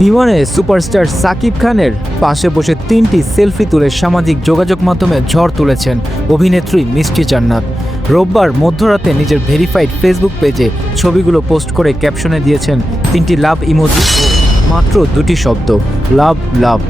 বিমানে সুপারস্টার সাকিব খানের পাশে বসে তিনটি সেলফি তুলে সামাজিক যোগাযোগ মাধ্যমে ঝড় তুলেছেন অভিনেত্রী মিষ্টি জান্নাত। রোববার মধ্যরাতে নিজের ভেরিফাইড ফেসবুক পেজে ছবিগুলো পোস্ট করে ক্যাপশনে দিয়েছেন তিনটি লাভ ইমোজি মাত্র দুটি শব্দ, লাভ লাভ।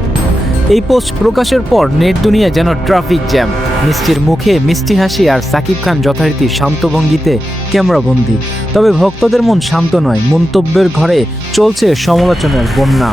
এই পোস্ট প্রকাশের পর নেট দুনিয়া যেন ট্রাফিক জ্যাম। মিষ্টির মুখে মিষ্টি হাসি আর সাকিব খান যথারীতি শান্ত ভঙ্গিতে ক্যামেরাবন্দি। তবে ভক্তদের মন শান্ত নয়, মন্তব্যের ঘরে চলছে সমালোচনার বন্যা।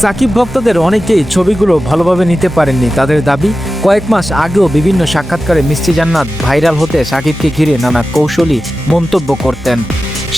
সাকিব ভক্তদের অনেকেই ছবিগুলো ভালোভাবে নিতে পারেননি। তাদের দাবি, কয়েক মাস আগেও বিভিন্ন সাক্ষাৎকারে মিষ্টি জান্নাত ভাইরাল হতে সাকিবকে ঘিরে নানা কৌশলী মন্তব্য করতেন।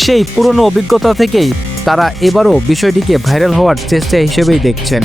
সেই পুরনো অভিজ্ঞতা থেকেই তারা এবারও বিষয়টিকে ভাইরাল হওয়ার চেষ্টা হিসেবেই দেখছেন।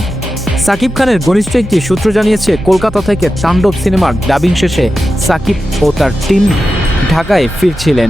সাকিব খানের ঘনিষ্ঠ একটি সূত্র জানিয়েছে, কলকাতা থেকে তাণ্ডব সিনেমার ডাবিং শেষে সাকিব ও তার টিম ঢাকায় ফিরছিলেন।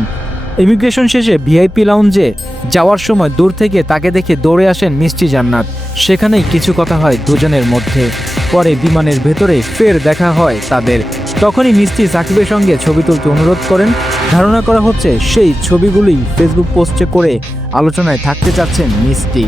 ইমিগ্রেশন শেষে ভিআইপি লাউঞ্জে যাওয়ার সময় দূর থেকে তাকে দেখে দৌড়ে আসেন মিষ্টি জান্নাত। সেখানেই কিছু কথা হয় দুজনের মধ্যে। পরে বিমানের ভেতরে ফের দেখা হয় তাদের। তখনই মিষ্টি সাকিবের সঙ্গে ছবি তুলতে অনুরোধ করেন। ধারণা করা হচ্ছে, সেই ছবিগুলি ফেসবুক পোস্টে করে আলোচনায় থাকতে চাচ্ছেন মিষ্টি।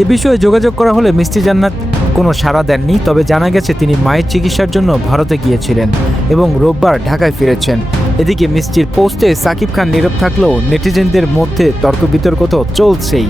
এ বিষয়ে যোগাযোগ করা হলে মিষ্টি জান্নাত কোনো সাড়া দেননি, তবে জানা গেছে তিনি মায়ের চিকিৎসার জন্য ভারতে গিয়েছিলেন এবং রোববার ঢাকায় ফিরেছেন। এদিকে মিষ্টির পোস্টে সাকিব খান নীরব থাকলেও নেটিজেনদের মধ্যে তর্ক বিতর্ক তো চলছেই।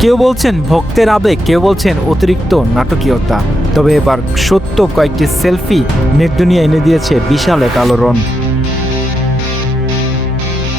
কেউ বলছেন ভক্তের আবেগ, কেউ বলছেন অতিরিক্ত নাটকীয়তা। তবে এবার সত্য কয়েকটি সেলফি নেট দুনিয়া এনে দিয়েছে বিশাল এক আলোড়ন।